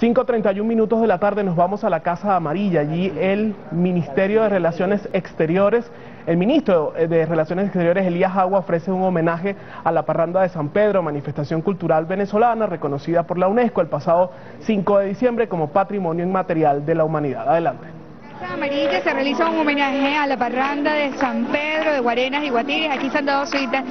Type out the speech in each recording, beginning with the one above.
5.31 minutos de la tarde nos vamos a la Casa Amarilla. Allí el Ministerio de Relaciones Exteriores, el ministro de Relaciones Exteriores, Elías Agua, ofrece un homenaje a la parranda de San Pedro, manifestación cultural venezolana reconocida por la UNESCO el pasado 5 de diciembre como Patrimonio Inmaterial de la Humanidad. Adelante. Amarilla se realiza un homenaje a la parranda de San Pedro, de Guarenas y Guatires. Aquí se han dado cita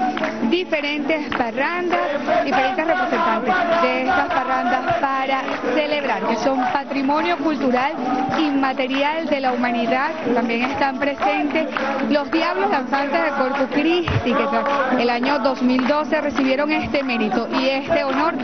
diferentes parrandas, diferentes representantes de estas parrandas para celebrar, que son patrimonio cultural inmaterial de la humanidad. También están presentes los Diablos Danzantes de Corpus Christi, que el año 2012 recibieron este mérito y este honor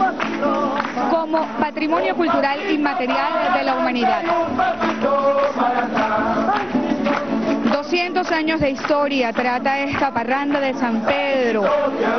como patrimonio cultural inmaterial de la humanidad. 200 años de historia trata esta parranda de San Pedro,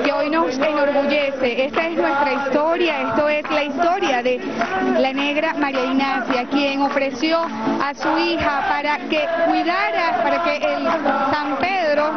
que hoy nos enorgullece. Esta es nuestra historia, esto es la historia de la negra María Ignacia, quien ofreció a su hija para que cuidara, para que el San Pedro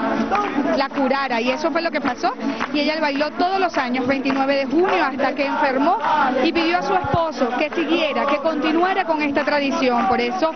la curara. Y eso fue lo que pasó. Y ella bailó todos los años, 29 de junio, hasta que enfermó y pidió a su esposo que siguiera, que continuara con esta tradición. Por eso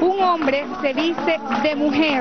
un hombre se viste de mujer.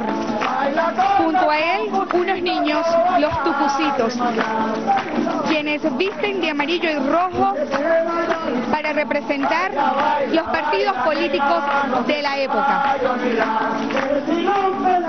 Junto a él, unos niños, los tucucitos, quienes visten de amarillo y rojo para representar los partidos políticos de la época.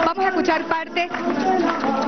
Vamos a escuchar parte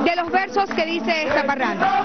de los versos que dice esta parranda.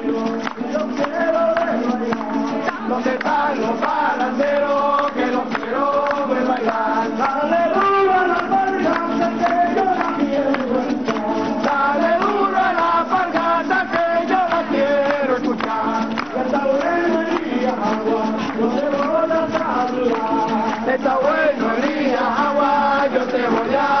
Agua, yo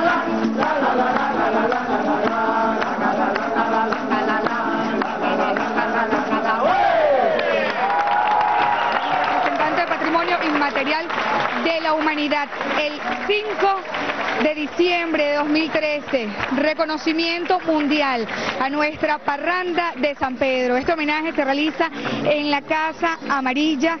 5 de diciembre de 2013, reconocimiento mundial a nuestra parranda de San Pedro. Este homenaje se realiza en la Casa Amarilla.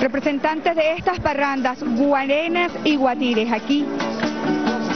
Representantes de estas parrandas, Guarenas y Guatires, aquí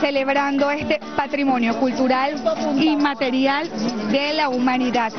celebrando este patrimonio cultural inmaterial de la humanidad.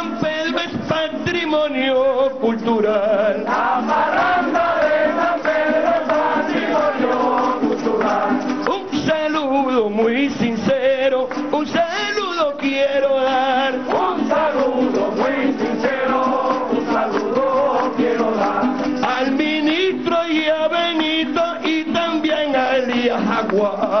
Y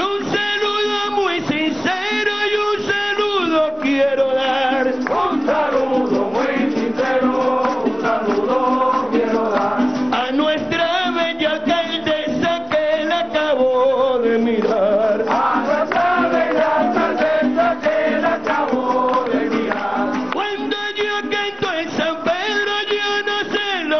un saludo muy sincero y un saludo quiero dar. Un saludo muy sincero, un saludo quiero dar. A nuestra bella alcaldesa que la acabó de mirar.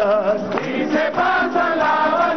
atrás. Y se pasa la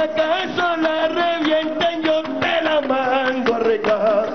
acaso la revienten yo te la mando a regar.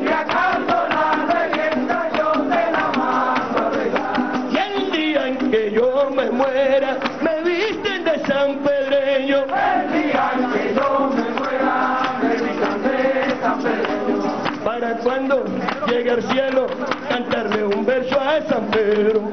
Si acaso la revienta yo te la mando a regar. Y el día en que yo me muera me visten de San Pedreño. El día en que yo me muera me visten de San Pedreño. Para cuando llegue al cielo cantarle un verso a San Pedro.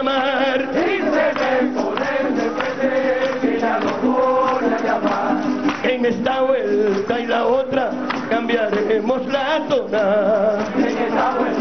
amar. Dice el poder de perder, que la locura de amar. En esta vuelta y la otra cambiaremos la tona. En esta vuelta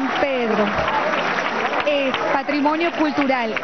San Pedro. Es patrimonio cultural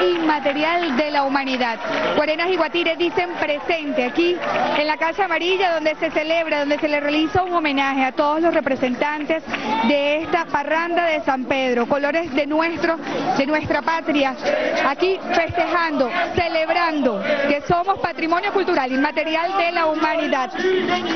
inmaterial de la humanidad. Guarenas y Guatires dicen presente aquí en la Casa Amarilla donde se celebra, donde se le realiza un homenaje a todos los representantes de esta parranda de San Pedro, colores de nuestro, de nuestra patria, aquí festejando, celebrando que somos patrimonio cultural inmaterial de la humanidad. En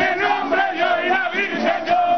el nombre de la Virgen,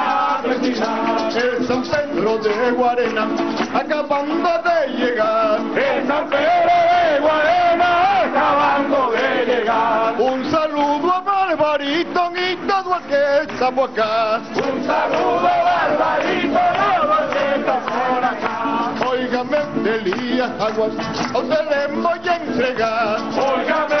a. El San Pedro de Guarena, acabando de llegar. El San Pedro de Guarena acabando de llegar. Un saludo a Barbarito y todo el que estamos acá. Un saludo barbarito, todos que están por acá. Óigame, Elías Aguas, a usted le voy a entregar. Óigame,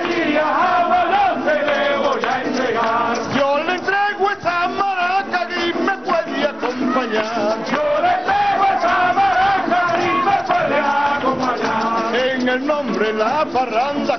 Elías, agua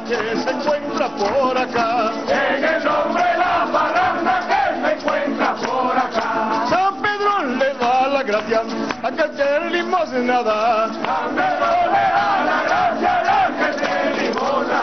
que se encuentra por acá. En el nombre de la parranda que se encuentra por acá. San Pedro le da la gracia a que limosna da. San Pedro le da la gracia a que se limosna.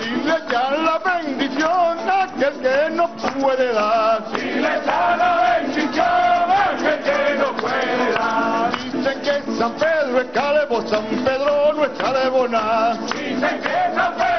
Y le echa la bendición a aquel que no puede dar. Y le da la bendición a aquel que no puede dar. Dicen que San Pedro es calvo, San Pedro no es calvo nada. Dicen que San Pedro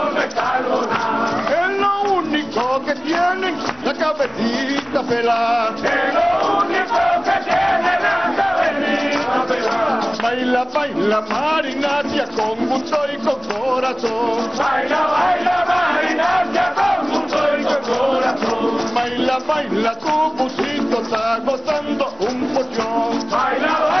Es lo único que tienen, la cabecita pelada. Es lo único que tiene la cabecita pelada. Baila, baila Marinatia con gusto y con corazón. Baila, baila, marinacia con gusto y con corazón. Baila, baila tu busito, está gozando un pochón. Baila, baila,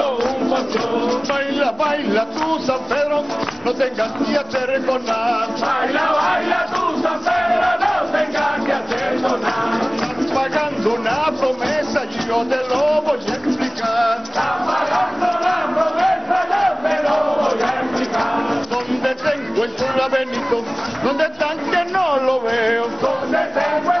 Baila, tu San Pedro, no tengas que hacer con nada. Baila, baila, tu San Pedro, no tengas que hacer nada. Estás pagando una promesa y yo te lo voy a explicar. Está pagando la promesa, yo te lo voy a explicar. Donde te encuentro Benito, donde están que no lo veo. ¿Dónde se encuentra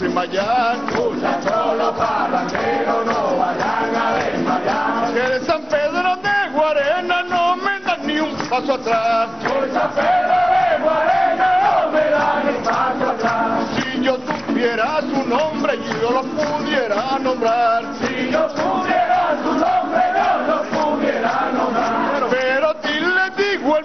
desmayar. Muchachos, los parranderos no vayan a desmayar. Que de San Pedro de Guarena no me da ni un paso atrás. Por San Pedro de Guarena no me dan un paso atrás. Si yo tuviera su nombre yo lo pudiera nombrar. Si yo pudiera su nombre, yo lo pudiera nombrar. Pero si le digo el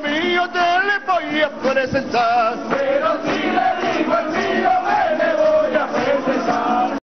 mío, te le voy a presentar.